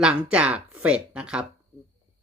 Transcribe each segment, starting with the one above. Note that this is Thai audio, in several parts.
หลังจากเฟดนะครับ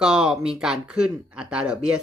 ก็มีการขึ้นอัตราดอกเบี้ย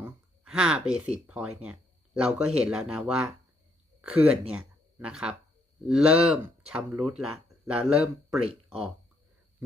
0.25เบสิสพอยต์เนี่ย เราก็เห็นแล้วนะว่าเขื่อนเนี่ยนะครับ เริ่มชำรุดละ แล้วเริ่มปริออก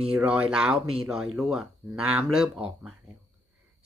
มีรอยร้าว มีรอยรั่ว น้ำเริ่มออกมาแล้ว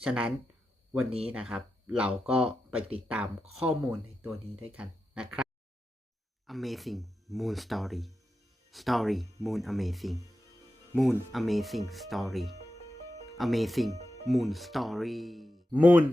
ฉะนั้นวันนี้นะครับ เราก็ไปติดตามข้อมูลในตัวนี้ด้วยกันนะครับ Amazing Moon Story Story Moon Amazing Moon Amazing Story Amazing Moon Story Moon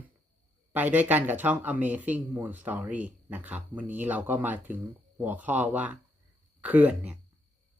ไปด้วยกันกับช่อง Amazing Moon Story นะครับ วันนี้เราก็มาถึงหัวข้อว่าเขื่อนเนี่ย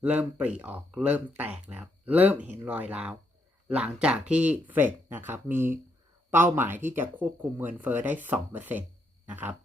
เริ่มปริออกเริ่มแตกแล้ว เริ่มเห็นรอยร้าว หลังจากที่เฟดนะครับมีเป้าหมายที่จะควบคุมเงินเฟอ้อได้ 2%นะครับ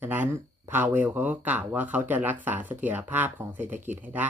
ฉะนั้นพาเวลเขาก็กล่าวว่าเขาจะรักษาเสถียรภาพของเศรษฐกิจให้ได้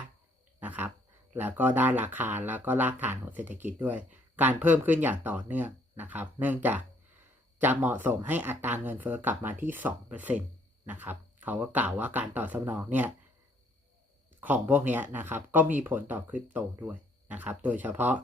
นะครับ แล้วก็ด้านราคาแล้วก็รากฐานของเศรษฐกิจด้วย การเพิ่มขึ้นอย่างต่อเนื่องนะครับ เนื่องจากจะเหมาะสมให้อัตราเงินเฟอ้อกลับมาที่2%นะครับเขาก็กล่าวว่าการตอบสนองเนี่ยของพวกนี้นะครับ ก็มีผลต่อคริปโตด้วยนะครับ โดยเฉพาะ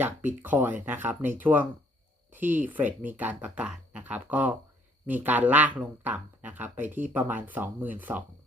จากบิตคอยนะครับ ในช่วงที่เฟดมีการประกาศนะครับ ก็มีการลากลงต่ำนะครับ ไปที่ประมาณ 22,000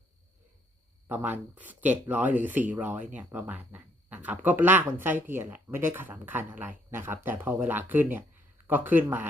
ประมาณ 700 หรือ 400 เนี่ยประมาณนั้นนะครับ ก็ลากบนไส้เทียนแหละ ไม่ได้สำคัญอะไรนะครับ แต่พอเวลาขึ้นเนี่ยก็ขึ้นมา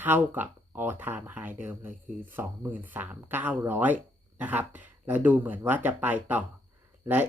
เท่ากับ all time high เดิมเลยคือ 23,900 นะครับ แล้วดูเหมือนว่าจะไปต่อ และ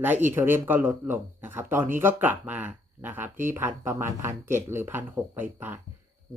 และอีเทเรียมก็ลดลงนะครับ ตอนนี้ก็กลับมานะครับ ที่พันประมาณพันเจ็ดหรือพันหกไปปลาย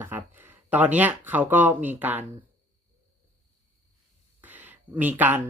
นะครับ ตอนนี้เขาก็มีการ มีการ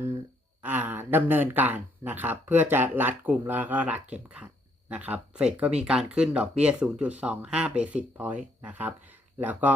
ดำเนินการนะครับ เพื่อจะรัดกลุ่มแล้วก็รัดเข็มขัดนะครับ เฟดก็มีการขึ้นดอกเบี้ย 0.25เบสิสพอยต์นะครับ แล้วก็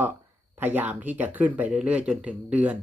พยายามที่จะขึ้นไปเรื่อยๆ จนถึงเดือน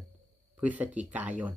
พฤศจิกายน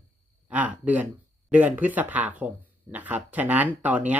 อ่า เดือน เดือนพฤษภาคมนะครับ ฉะนั้นตอนนี้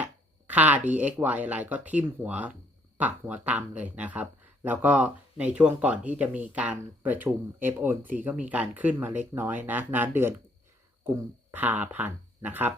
ค่า DXY อะไรก็ทิ่มหัวปักหัวต่ำเลยนะครับ แล้วก็ในช่วงก่อนที่จะมีการประชุม FOMC ก็มีการขึ้นมาเล็กน้อยนะนั้นเดือน กุมภาพันธ์นะครับ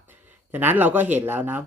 ฉะนั้นเราก็เห็นแล้วนะ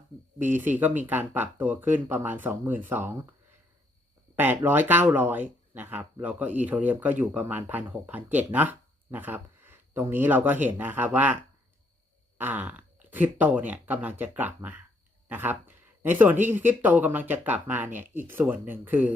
BC ก็มีการปรับตัวขึ้นประมาณ 22,800 900 นะครับแล้วก็อีโทเรียมก็อยู่ประมาณ 1,600 1,700เนาะนะครับ ตรงนี้เราก็เห็นนะครับว่าอ่าคริปโตเนี่ยกำลังจะกลับมานะครับ ในส่วนที่คริปโตกำลังจะกลับมาเนี่ยอีกส่วนหนึ่งคือ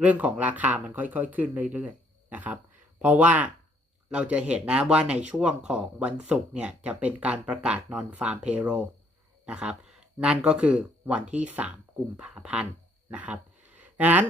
เรื่องของราคามันค่อยๆขึ้นเรื่อยๆนะครับ เพราะว่า เราจะเห็นนะว่าในช่วงของวันศุกร์เนี่ยจะเป็นการประกาศ non farm payroll นะครับ นั่นก็คือวันที่ 3 กุมภาพันธ์นะครับดังนั้น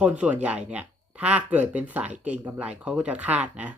คนส่วนใหญ่เนี่ย ถ้าเกิดเป็นสายเก่งกำไรเขาก็จะคาดนะ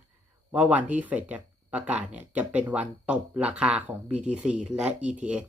ว่าวันที่เฟดจะประกาศเนี่ยจะเป็นวันตบราคาของ BTC และ ETH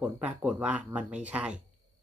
ผลปรากฏว่ามันไม่ใช่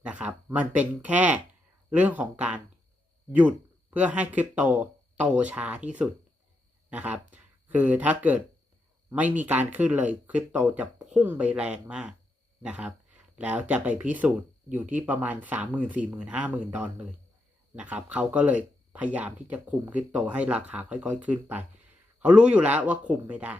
นะครับ มันเป็นแค่เรื่องของการหยุดเพื่อให้คริปโตโตช้าที่สุด นะครับ คือถ้าเกิดไม่มีการขึ้นเลยคริปโตจะพุ่งไปแรงมากนะครับ แล้วจะไปพิสูจน์อยู่ที่ประมาณ 3 0 0 0 0 4 0 0 0 0 5 0,000 ดอลเลยนะครับเขาก็เลยพยายามที่จะคุมคริปโตให้ราคาค่อยๆขึ้นไป เขารู้อยู่แล้วว่าคุมไม่ได้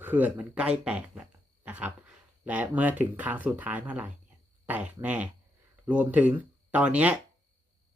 เขื่อนมันใกล้แตกแล้วนะครับ และเมื่อถึงครั้งสุดท้ายเมื่อไหร่แตกแน่ รวมถึงตอนนี้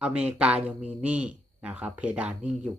อเมริกายังมีหนี้นะครับ เพดานหนี้อยู่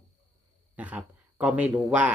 นะครับ ก็ไม่รู้ว่า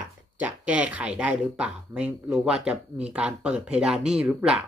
จะแก้ไขได้หรือเปล่า ไม่รู้ว่าจะมีการเปิดเพดานหนี้หรือเปล่า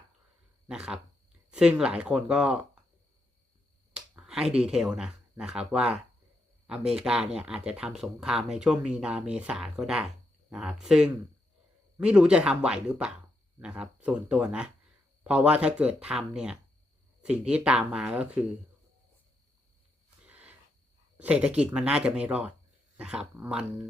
นะครับ ซึ่งหลายคนก็ให้ดีเทลนะนะครับว่าอเมริกาเนี่ยอาจจะทำสงครามในช่วงมีนาเมษาก็ได้นะครับ ซึ่งไม่รู้จะทำไหวหรือเปล่านะครับ ส่วนตัวนะ เพราะว่าถ้าเกิดทำเนี่ย สิ่งที่ตามมาก็คือ เศรษฐกิจมันน่าจะไม่รอดนะครับ มัน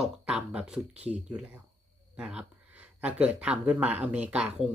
ตกต่ำแบบสุดขีดอยู่แล้วนะครับ ถ้าเกิดทำขึ้นมาอเมริกาคง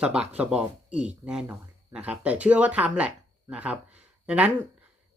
สะบักสะบอมอีกแน่นอนนะครับ แต่เชื่อว่าทำแหละนะครับดังนั้น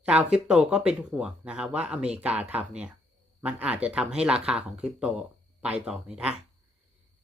ชาวคริปโตก็เป็นห่วงนะครับว่าอเมริกาทำเนี่ย มันอาจจะทำให้ราคาของคริปโตไปต่อไม่ได้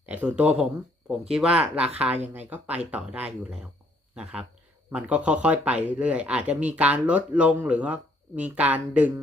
แต่ส่วนตัวผมผมคิดว่าราคายังไงก็ไปต่อได้อยู่แล้วนะครับ มันก็ค่อยๆไปเรื่อยอาจจะมีการลดลงหรือว่ามีการดึง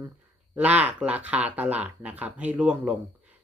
ลากราคาตลาดนะครับ ให้ร่วงลง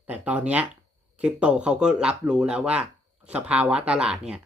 แต่ตอนนี้คริปโตเขาก็รับรู้แล้วว่า สภาวะตลาดเนี่ย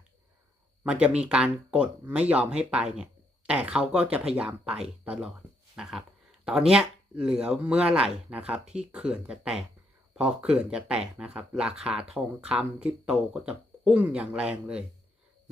มันจะมีการกดไม่ยอมให้ไปเนี่ย แต่เขาก็จะพยายามไปตลอดนะครับ ตอนเนี้ยเหลือเมื่อไหร่นะครับ ที่เขื่อนจะแตก พอเขื่อนจะแตกนะครับ ราคาทองคำคริปโตก็จะพุ่งอย่างแรงเลย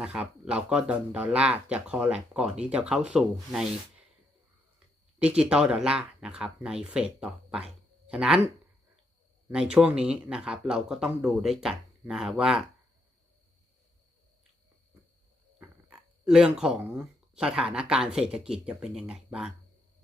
นะครับ เราก็ดอลลาร์จะคอแลบก่อนที่จะเข้าสู่ใน ดิจิตอลดอลลาร์นะครับในเฟสต่อไป ฉะนั้นในช่วงนี้นะครับเราก็ต้องดูด้วยกันนะครับว่า เรื่องของสถานการณ์เศรษฐกิจจะเป็นยังไงบ้าง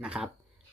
นะครับ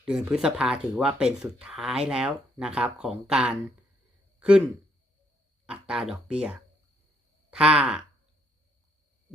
เดือนพฤษภาถือว่าเป็นสุดท้ายแล้วนะครับของการขึ้นอัตราดอกเบี้ย ถ้า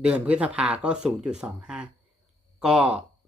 เดือนพฤษภาก็ 0.25 ก็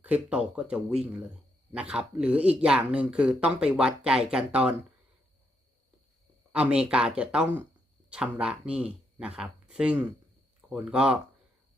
คริปโตก็จะวิ่งเลย นะครับ หรืออีกอย่างหนึ่งคือต้องไปวัดใจกันตอนอเมริกาจะต้องชำระหนี้นะครับ ซึ่งคนก็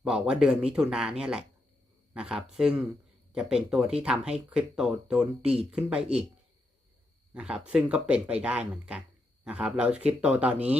บอกว่าเดือนมิถุนาเนี่ยแหละนะครับ ซึ่งจะเป็นตัวที่ทำให้คริปโตโดนดีดขึ้นไปอีกนะครับ ซึ่งก็เป็นไปได้เหมือนกันนะครับแล้วคริปโตตอนนี้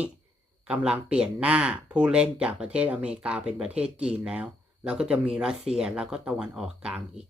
กำลังเปลี่ยนหน้าผู้เล่นจากประเทศอเมริกาเป็นประเทศจีนแล้ว แล้วก็จะมีรัสเซียแล้วก็ตะวันออกกลางอีก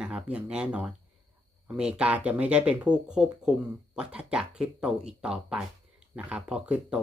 นะครับ อย่างแน่นอน อเมริกาจะไม่ได้เป็นผู้ควบคุมวัฏจักรคริปโตอีกต่อไปนะครับเพราะคริปโต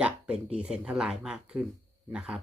จะเป็นดีเซนทัลไลซ์มากขึ้นนะครับ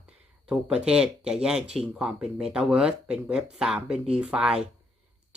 ทุกประเทศจะแย่งชิงความเป็นเมตาเวิร์สเป็นเว็บ 3 เป็น d e f า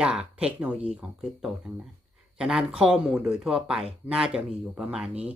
จากเทคโนโลยีของคริปโตทั้งนั้น ฉะนั้นข้อมูลโดยทั่วไปน่าจะมีอยู่ประมาณนี้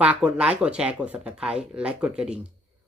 ฝากกดไลค์กดแชร์กด subscribe และกดกระดิ่ง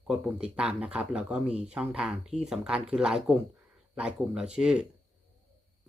กดปุ่มติดตามนะครับแล้วก็มีช่องทางที่สำคัญคือไลน์กลุ่มไลน์กลุ่มเราชื่อ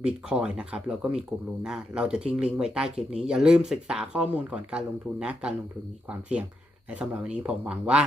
Bitcoin นะครับ เราก็มีกลุ่มลูน่าเราจะทิ้งลิงก์ไว้ใต้คลิปนี้ อย่าลืมศึกษาข้อมูลก่อนการลงทุนนะ การลงทุนมีความเสี่ยง และสำหรับวันนี้ผมหวังว่า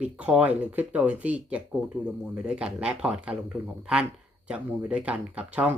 Bitcoin หรือ Cryptocurrency จะ go to the moon ไปด้วยกัน และพอร์ตการลงทุนของท่าน จะมูนไปด้วยกันกับช่อง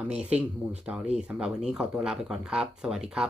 Amazing Moon Story สำหรับวันนี้ขอตัวลาไปก่อนครับ สวัสดีครับ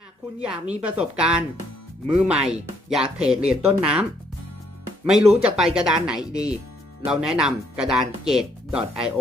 หากคุณอยากมีประสบการณ์ มือใหม่ อยากเทรดเหรียญต้นน้ำไม่รู้จะไปกระดานไหนดี เราแนะนำกระดาน Gate.io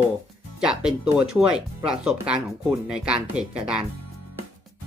จะเป็นตัวช่วยประสบการณ์ของคุณในการเทรดกระดาน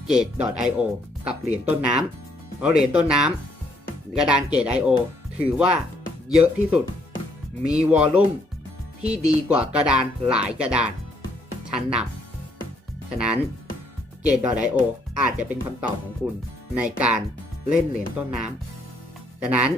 Gate.io กับเหรียญต้นน้ำเพราะเหรียญต้นน้ำกระดาน Gate.io ถือว่าเยอะที่สุด มีวอลลุ่มที่ดีกว่ากระดานหลายกระดาน ชั้นนำฉะนั้น Gate.io อาจจะเป็นคำตอบของคุณในการเล่นเหรียญต้นน้ำฉะนั้น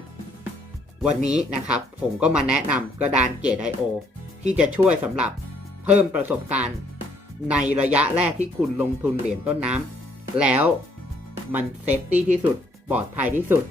วันนี้นะครับผมก็มาแนะนำกระดาน Gate.io ที่จะช่วยสำหรับ เพิ่มประสบการณ์ในระยะแรกที่คุณลงทุนเหรียญต้นน้ำแล้วมันเซฟตี้ที่สุดปลอดภัยที่สุด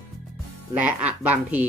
และบางที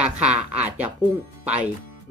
ราคาอาจจะพุ่งไป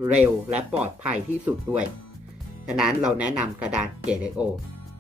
เร็วและปลอดภัยที่สุดด้วย ฉะนั้นเราแนะนำกระดาน Gate.io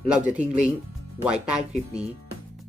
เราจะทิ้งลิงก์ไว้ใต้คลิปนี้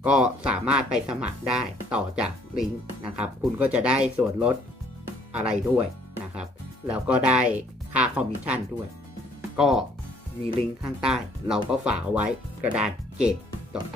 ก็สามารถไปสมัครได้ต่อจากลิงก์นะครับ คุณก็จะได้ส่วนลดอะไรด้วยนะครับ แล้วก็ได้ค่าคอมมิชชั่นด้วย ก็มีลิงก์ข้างใต้ เราก็ฝากเอาไว้กระดานเกต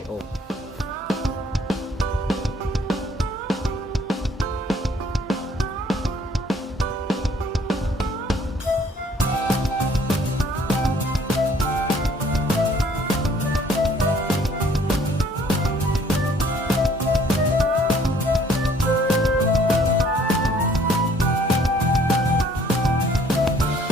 .io